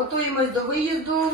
Готуємось до виїзду.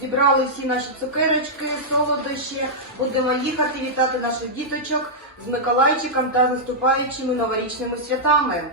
Зібрали всі наші цукерочки, солодощі. Будемо їхати вітати наших діточок з Миколайчиком та з наступаючими новорічними святами.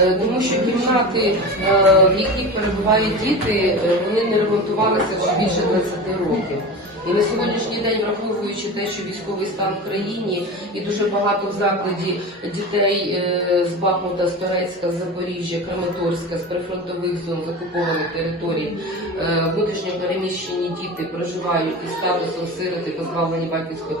Е, Тому що кімнати, е, в яких перебувають діти, е, вони не ремонтувалися вже більше 20 років. І на сьогоднішній день, враховуючи те, що військовий стан в країні і дуже багато в закладі дітей е, з Бахмута, з Торецька, з Запоріжжя, Краматорська, з прифронтових зон, з окупованих територій, е, внутрішньо переміщені діти проживають із статусом сироти, позбавлені батьківського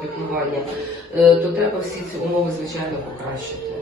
піклування, е, то треба всі ці умови, звичайно, покращити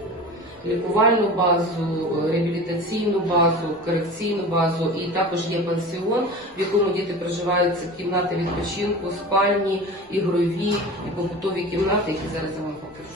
лікувальну базу, реабілітаційну базу, корекційну базу, і також є пансіон, в якому діти проживають це кімнати відпочинку, спальні, ігрові і побутові кімнати, які зараз я вам покажу.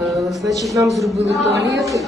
Е, Значить, нам зробили туалети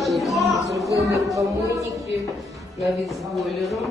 зробили помойники навіть з бойлером.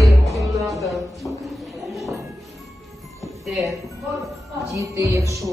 Є кімната, де діти, якщо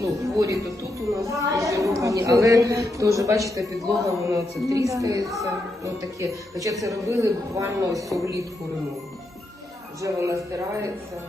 ну, хворі, то тут у нас ізольовані, але теж бачите, підлога вона це тріскається. Ну таке. Хоча це робили буквально ось влітку ремонт. Вже вона стирається.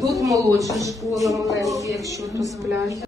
Тут молодша школа маленькі, якщо то сплять.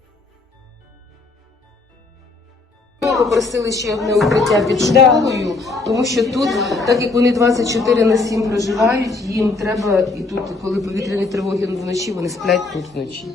Попросили ще одне укриття під школою, тому що тут, так як вони 24 на 7 проживають, їм треба і тут, коли повітряні тривоги вночі, вони сплять тут вночі.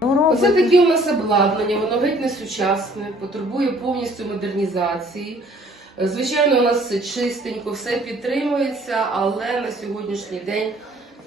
Оце таке у нас обладнання, воно геть не сучасне, потребує повністю модернізації. Звичайно, у нас все чистенько, все підтримується, але на сьогоднішній день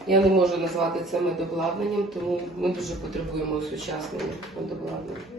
я не можу назвати це медобладнанням, тому ми дуже потребуємо осучаснення медобладнання.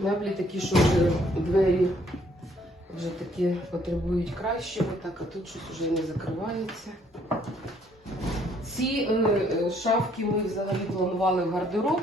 Меблі такі, що вже двері вже такі потребують кращого, так, а тут щось вже не закривається. Ці е, е, шафки ми взагалі планували в гардероб.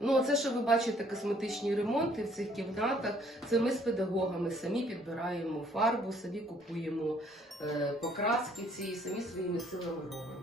Ну, це, що ви бачите, косметичні ремонти в цих кімнатах, це ми з педагогами самі підбираємо фарбу, самі купуємо е, покраски ці, самі своїми силами робимо.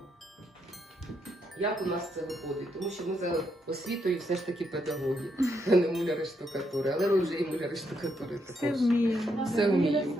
Як у нас це виходить? Тому що ми за освітою все ж таки педагоги, а не муляри штукатури, але ми вже і муляри штукатури також. Все вміємо. Все вміємо.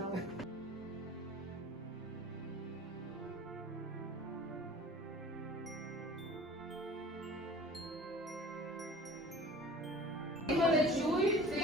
Ви мене чуєте?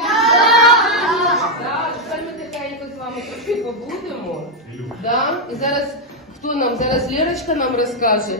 Так, тепер ми тихенько з вами трохи побудемо. Да? І зараз хто нам? Зараз Лерочка нам розкаже,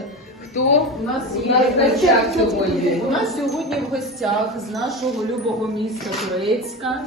хто У нас є в гостях сьогодні. У нас сьогодні в гостях з нашого любого міста Турецька.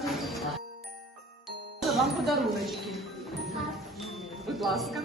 Вам подаруночки. Будь ласка.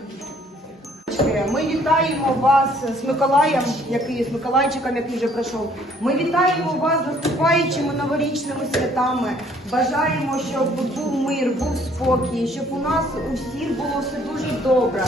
Ми вітаємо вас з Миколаєм, який з Миколайчиком, який вже пройшов. Ми вітаємо вас з наступаючими новорічними святами. Бажаємо, щоб був мир, був спокій, щоб у нас у всіх було все дуже добре.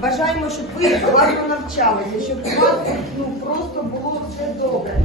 Бажаємо, щоб ви гарно навчалися, щоб у вас ну, просто було все добре,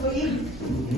своїх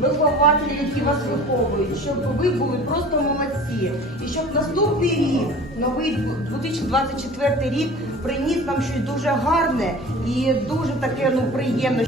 вихователів, які вас виховують, щоб ви були просто молодці. І щоб наступний рік, новий 2024 рік, приніс нам щось дуже гарне і дуже таке ну приємне.